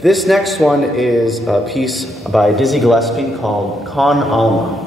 This next one is a piece by Dizzy Gillespie called Con Alma.